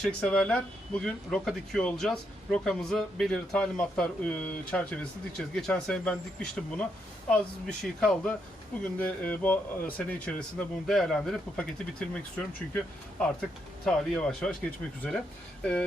çiçek severler. Bugün roka dikiyor olacağız. Rokamızı belirli talimatlar e, çerçevesinde dikeceğiz. Geçen sene ben dikmiştim bunu. Az bir şey kaldı. Bugün de e, bu e, sene içerisinde bunu değerlendirip bu paketi bitirmek istiyorum. Çünkü artık tarihi yavaş yavaş geçmek üzere.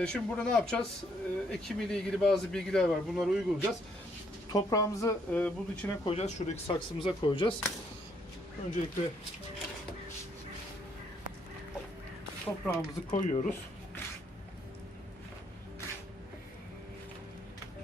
Şimdi burada ne yapacağız? E, Ekim ile ilgili bazı bilgiler var. Bunları uygulayacağız. Toprağımızı e, bunun içine koyacağız. Şuradaki saksımıza koyacağız. Öncelikle toprağımızı koyuyoruz.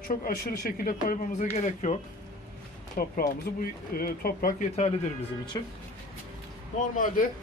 Çok aşırı şekilde koymamıza gerek yok toprağımızı. Bu e, toprak yeterlidir bizim için. Normalde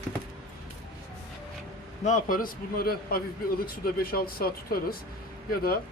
ne yaparız? Bunları hafif bir ılık suda 5-6 saat tutarız ya da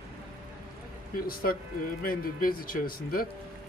bir ıslak e, mendil bez içerisinde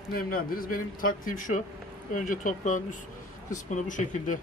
nemlendiririz. Benim taktiğim şu. Önce toprağın üst kısmını bu şekilde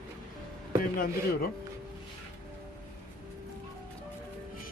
nemlendiriyorum.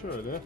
Şöyle.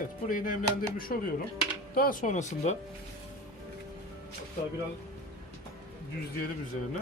Evet, burayı nemlendirmiş oluyorum. Daha sonrasında hatta biraz düzleyelim üzerine.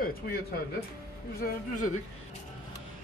Evet, bu yeterli. Üzerine düzledik.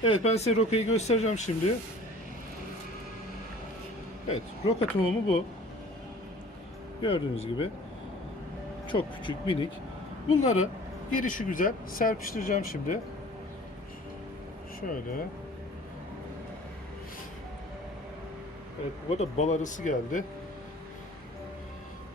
Evet, ben size rokayı göstereceğim şimdi. Evet, roka tohumu bu. Gördüğünüz gibi. Çok küçük, minik. Bunları gelişi güzel serpiştireceğim şimdi. Şöyle. Evet, bu arada bal arısı geldi.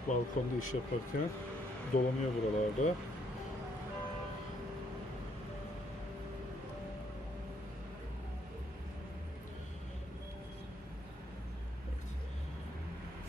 Balkonda iş yaparken dolanıyor buralarda.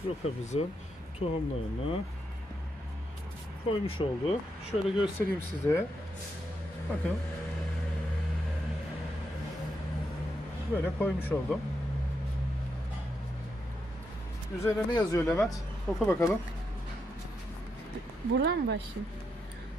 rokamızın tohumlarını koymuş oldu. Şöyle göstereyim size. Bakın. Böyle koymuş oldum. Üzerine ne yazıyor Levent? Oku bakalım. Buradan mı başlayayım?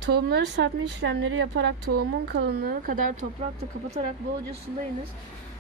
Tohumları serpme işlemleri yaparak tohumun kalınlığı kadar toprakla kapatarak bolca sulayınız.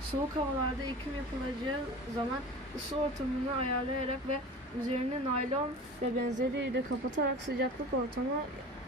Soğuk havalarda ekim yapılacağı zaman ısı ortamını ayarlayarak ve üzerine naylon ve benzeriyle kapatarak sıcaklık ortamı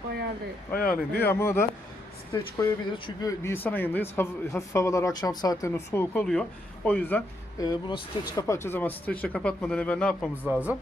ayarlayın. Ayarlayın diyor. Ama buna da streç koyabiliriz. Çünkü Nisan ayındayız. Hafif, havalar akşam saatlerinde soğuk oluyor. O yüzden e, buna streç kapatacağız ama streçle kapatmadan evvel ne yapmamız lazım?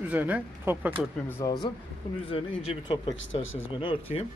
Üzerine toprak örtmemiz lazım. Bunun üzerine ince bir toprak isterseniz ben örteyim.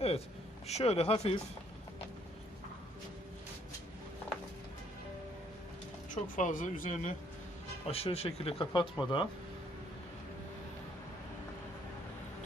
Evet. Şöyle hafif çok fazla üzerine aşırı şekilde kapatmadan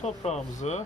toprağımızı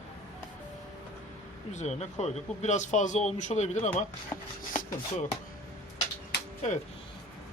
üzerine koyduk. Bu biraz fazla olmuş olabilir ama sıkıntı yok. Evet.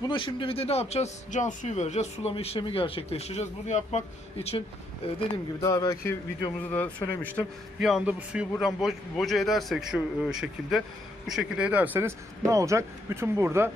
Buna şimdi bir de ne yapacağız? Can suyu vereceğiz. Sulama işlemi gerçekleştireceğiz. Bunu yapmak için e, dediğim gibi daha belki videomuzda da söylemiştim. Bir anda bu suyu buradan bo- boca edersek şu e, şekilde bu şekilde ederseniz ne olacak? Bütün burada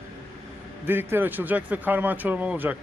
delikler açılacak ve karman çorman olacak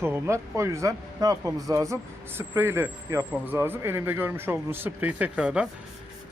tohumlar. O yüzden ne yapmamız lazım? Sprey ile yapmamız lazım. Elimde görmüş olduğunuz spreyi tekrardan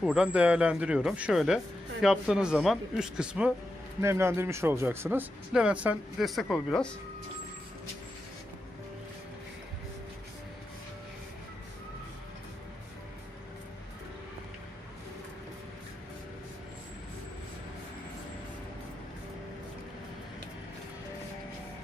buradan değerlendiriyorum. Şöyle yaptığınız zaman üst kısmı nemlendirmiş olacaksınız. Levent sen destek ol biraz.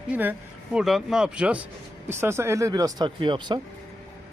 Yine buradan ne yapacağız? İstersen elle biraz takviye yapsan.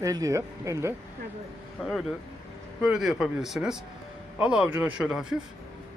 Elle yap, elle. Ha, öyle. Böyle de yapabilirsiniz. Al avucuna şöyle hafif.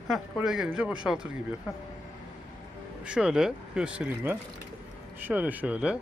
Heh, oraya gelince boşaltır gibi. yap. Heh. Şöyle göstereyim ben. Şöyle şöyle.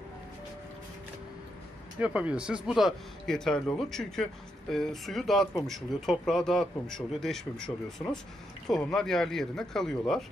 Yapabilirsiniz. Bu da yeterli olur. Çünkü e, suyu dağıtmamış oluyor. Toprağı dağıtmamış oluyor. Deşmemiş oluyorsunuz. Tohumlar yerli yerine kalıyorlar.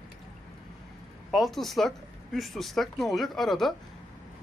Alt ıslak, üst ıslak ne olacak? Arada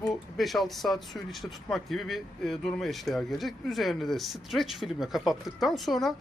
bu 5-6 saat suyun içinde tutmak gibi bir e, duruma eşdeğer gelecek. Üzerine de streç filmle kapattıktan sonra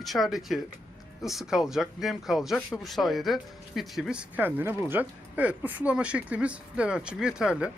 içerideki ısı kalacak, nem kalacak ve bu sayede bitkimiz kendini bulacak. Evet bu sulama şeklimiz Levent'ciğim yeterli.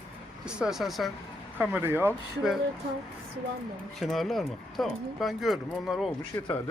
İstersen sen kamerayı al ve Şuraları tam sulanmamış. kenarlar mı? Tamam ben gördüm onlar olmuş yeterli.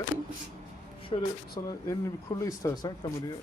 Şöyle sana elini bir kurla istersen kamerayı.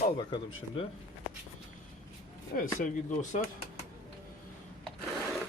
Al bakalım şimdi. Evet sevgili dostlar.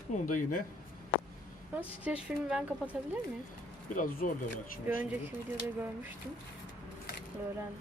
Bunu da yine Ama streç filmi ben kapatabilir miyim? biraz zorla açmış. Bir önceki videoda görmüştüm. Öğrendim.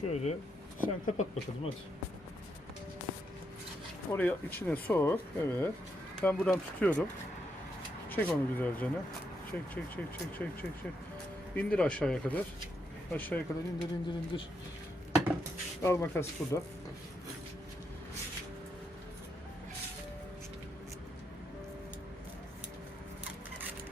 Şöyle sen kapat bakalım hadi. Oraya içine sok. Evet. Ben buradan tutuyorum. Çek onu güzelce. Çek çek çek çek çek çek çek. İndir aşağıya kadar. Aşağıya kadar indir indir indir. Al makas burada.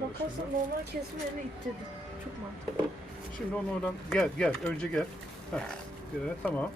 Makasla normal kesme yerine ittirdim. Çok mantıklı. Şimdi onu oradan gel gel önce gel. Heh, gel, tamam.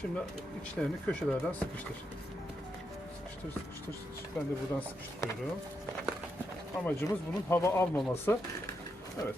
Şimdi içlerini köşelerden sıkıştır. Sıkıştır sıkıştır sıkıştır. Ben de buradan sıkıştırıyorum. Amacımız bunun hava almaması. Evet.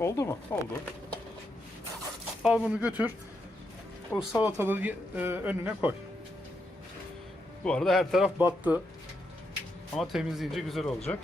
Oldu mu? Oldu. Al bunu götür. O salatalığı e, önüne koy. Bu arada her taraf battı. Ama temizleyince güzel olacak.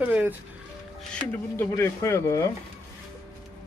Evet. Şimdi bunu da buraya koyalım.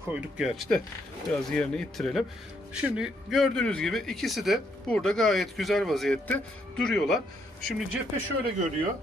Koyduk gerçi de biraz yerine ittirelim. Şimdi gördüğünüz gibi ikisi de burada gayet güzel vaziyette duruyorlar. Şimdi cephe şöyle görüyor.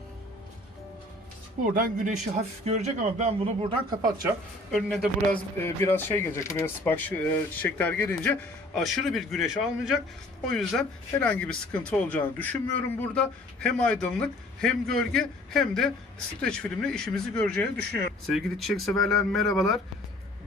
Buradan güneşi hafif görecek ama ben bunu buradan kapatacağım. Önüne de biraz e, biraz şey gelecek. Buraya bak e, çiçekler gelince aşırı bir güneş almayacak. O yüzden herhangi bir sıkıntı olacağını düşünmüyorum burada. Hem aydınlık hem gölge hem de streç filmle işimizi göreceğini düşünüyorum. Sevgili çiçek severler merhabalar.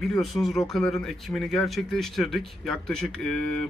Biliyorsunuz rokaların ekimini gerçekleştirdik. Yaklaşık e,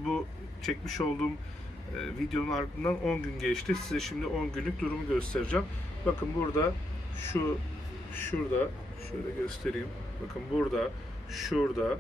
bu çekmiş olduğum e, videonun ardından 10 gün geçti. Size şimdi 10 günlük durumu göstereceğim. Bakın burada şu şurada şöyle göstereyim. Bakın burada şurada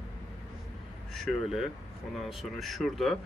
şöyle ondan sonra şurada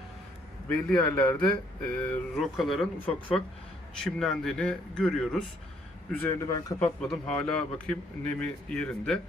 belli yerlerde e, rokaların ufak ufak çimlendiğini görüyoruz. Üzerini ben kapatmadım. Hala bakayım nemi yerinde.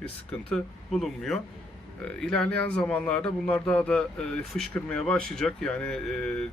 Bir sıkıntı bulunmuyor. E, ilerleyen zamanlarda bunlar daha da e, fışkırmaya başlayacak. Yani e,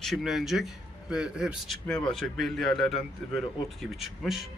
çimlenecek ve hepsi çıkmaya başlayacak. Belli yerlerden böyle ot gibi çıkmış.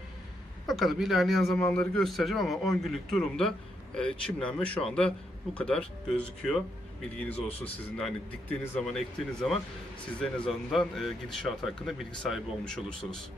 Bakalım ilerleyen zamanları göstereceğim ama 10 günlük durumda e, çimlenme şu anda bu kadar gözüküyor. Bilginiz olsun sizin de hani diktiğiniz zaman, ektiğiniz zaman siz de en azından e, gidişat hakkında bilgi sahibi olmuş olursunuz.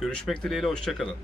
Görüşmek dileğiyle, hoşçakalın.